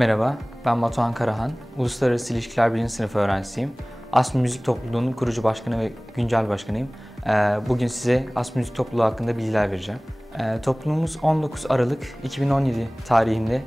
Merhaba, ben Batuhan Karahan. Uluslararası İlişkiler 1. sınıf öğrencisiyim. Asm Müzik Topluluğu'nun kurucu başkanı ve güncel başkanıyım. Ee, Bugün size Asm Müzik Topluluğu hakkında bilgiler vereceğim. Ee, Topluluğumuz 19 Aralık 2017 tarihinde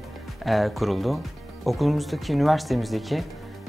e, kuruldu. Okulumuzdaki, üniversitemizdeki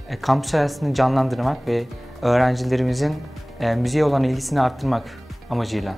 e, kampüs hayatını canlandırmak ve öğrencilerimizin e, müziğe olan ilgisini arttırmak amacıyla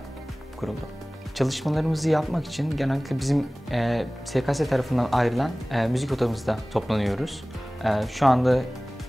kuruldu. Çalışmalarımızı yapmak için genellikle bizim e, SKS tarafından ayrılan e, müzik odamızda toplanıyoruz. E, şu anda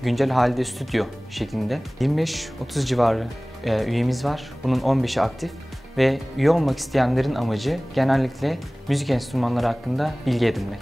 güncel halde stüdyo şeklinde 25-30 civarı e, üyemiz var. Bunun 15'i aktif ve üye olmak isteyenlerin amacı genellikle müzik enstrümanları hakkında bilgi edinmek.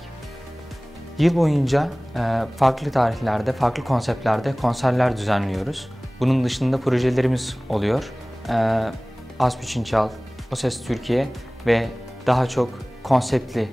Yıl boyunca e, farklı tarihlerde, farklı konseptlerde konserler düzenliyoruz. Bunun dışında projelerimiz oluyor. E, Asbüçin Çal, O Ses Türkiye ve daha çok konseptli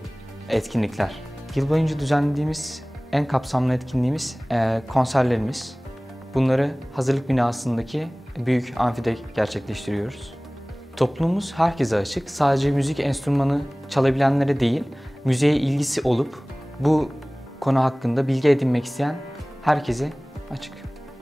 etkinlikler. Yıl boyunca düzenlediğimiz en kapsamlı etkinliğimiz e, konserlerimiz. Bunları hazırlık binasındaki büyük amfide gerçekleştiriyoruz. Toplumumuz herkese açık. Sadece müzik enstrümanı çalabilenlere değil, müziğe ilgisi olup bu konu hakkında bilgi edinmek isteyen herkese açık.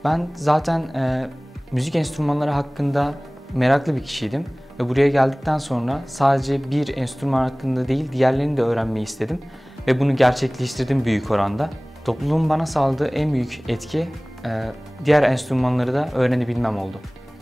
Ben zaten e, müzik enstrümanları hakkında meraklı bir kişiydim ve buraya geldikten sonra sadece bir enstrüman hakkında değil diğerlerini de öğrenmeyi istedim ve bunu gerçekleştirdim büyük oranda. Topluluğun bana sağladığı en büyük etki e, diğer enstrümanları da öğrenebilmem oldu.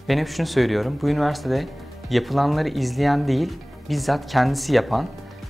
Ben hep şunu söylüyorum, bu üniversitede yapılanları izleyen değil, bizzat kendisi yapan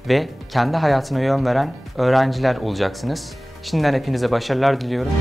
ve kendi hayatına yön veren öğrenciler olacaksınız. Şimdiden hepinize başarılar diliyorum.